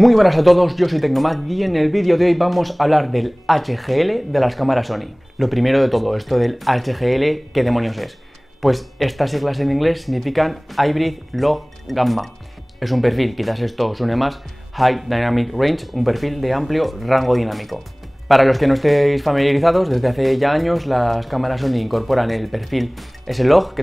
Muy buenas a todos, yo soy Tecnomad y en el vídeo de hoy vamos a hablar del HGL de las cámaras Sony. Lo primero de todo, esto del HGL, ¿qué demonios es? Pues estas siglas en inglés significan Hybrid Log Gamma. Es un perfil, quizás esto suene más, High Dynamic Range, un perfil de amplio rango dinámico. Para los que no estéis familiarizados, desde hace ya años las cámaras Sony incorporan el perfil S-Log, que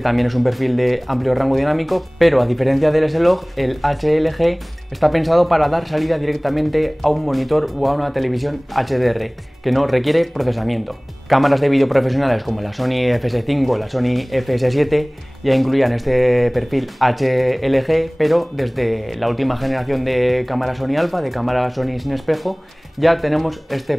también es un perfil de amplio rango dinámico, pero a diferencia del S-Log, el HLG está pensado para dar salida directamente a un monitor o a una televisión HDR, que no requiere procesamiento. Cámaras de vídeo profesionales como la Sony FS5 o la Sony FS7 ya incluían este perfil HLG, pero desde la última generación de cámara Sony Alpha, de cámara Sony sin espejo, ya tenemos este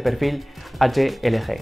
perfil HLG.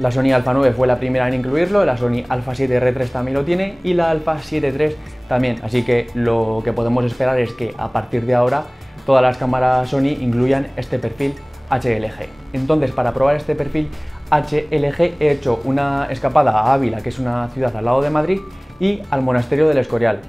La Sony Alpha 9 fue la primera en incluirlo, la Sony Alpha 7R3 también lo tiene y la Alpha 7 III también. Así que lo que podemos esperar es que a partir de ahora todas las cámaras Sony incluyan este perfil HLG. Entonces, para probar este perfil HLG he hecho una escapada a Ávila, que es una ciudad al lado de Madrid, y al monasterio del Escorial.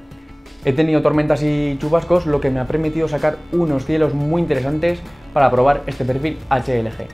He tenido tormentas y chubascos, lo que me ha permitido sacar unos cielos muy interesantes para probar este perfil HLG.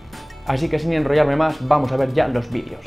Así que sin enrollarme más, vamos a ver ya los vídeos.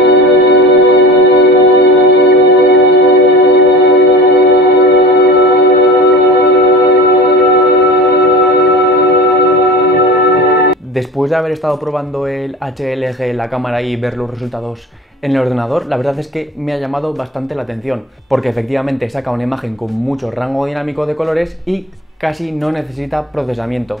Después de haber estado probando el HLG en la cámara y ver los resultados en el ordenador, la verdad es que me ha llamado bastante la atención, porque efectivamente saca una imagen con mucho rango dinámico de colores y casi no necesita procesamiento.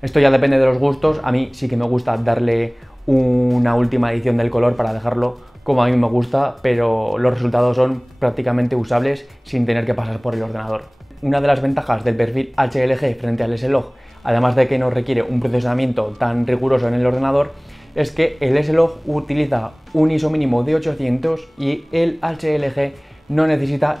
Esto ya depende de los gustos, a mí sí que me gusta darle una última edición del color para dejarlo como a mí me gusta, pero los resultados son prácticamente usables sin tener que pasar por el ordenador. Una de las ventajas del perfil HLG frente al S-Log además de que no requiere un procesamiento tan riguroso en el ordenador, es que el S-Log utiliza un ISO mínimo de 800 y el HLG no necesita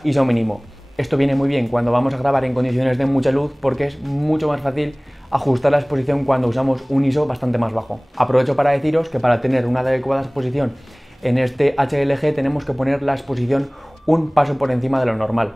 ISO mínimo. Esto viene muy bien cuando vamos a grabar en condiciones de mucha luz porque es mucho más fácil ajustar la exposición cuando usamos un ISO bastante más bajo. Aprovecho para deciros que para tener una adecuada exposición en este HLG tenemos que poner la exposición un paso por encima de lo normal.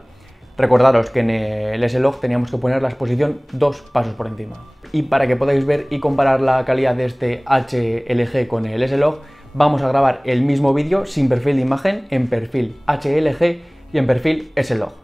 Recordaros que en el S-Log teníamos que poner la exposición dos pasos por encima. Y para que podáis ver y comparar la calidad de este HLG con el S-Log, vamos a grabar el mismo vídeo sin perfil de imagen en perfil HLG y en perfil S-Log.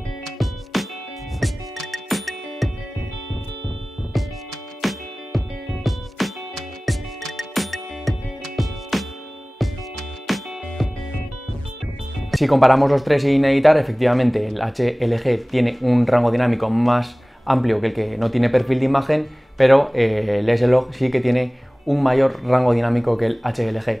Si comparamos los tres sin editar, efectivamente el HLG tiene un rango dinámico más amplio que el que no tiene perfil de imagen, pero eh, el S-Log sí que tiene un mayor rango dinámico que el HLG.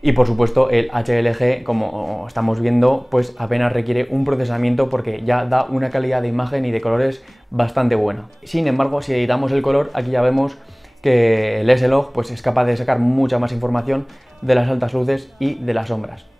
Y por supuesto el HLG, como estamos viendo, pues apenas requiere un procesamiento porque ya da una calidad de imagen y de colores bastante buena. Sin embargo, si editamos el color, aquí ya vemos que el S-Log pues, es capaz de sacar mucha más información de las altas luces y de las sombras.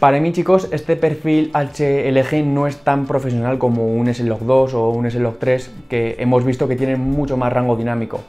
Para mí chicos, este perfil HLG no es tan profesional como un S-Log 2 o un S-Log 3 que hemos visto que tienen mucho más rango dinámico.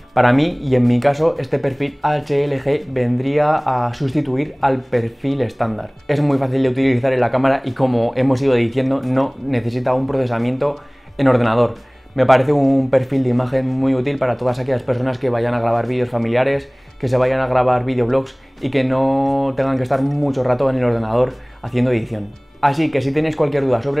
Para mí y en mi caso, este perfil HLG vendría a sustituir al perfil estándar. Es muy fácil de utilizar en la cámara y como hemos ido diciendo, no necesita un procesamiento en ordenador. Me parece un perfil de imagen muy útil para todas aquellas personas que vayan a grabar vídeos familiares, que se vayan a grabar videoblogs y que no tengan que estar mucho rato en el ordenador haciendo edición. Así que si tenéis cualquier duda sobre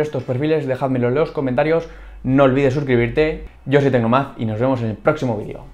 estos perfiles, dejádmelo en los comentarios. No olvides suscribirte. Yo soy Tecnomaz y nos vemos en el próximo vídeo.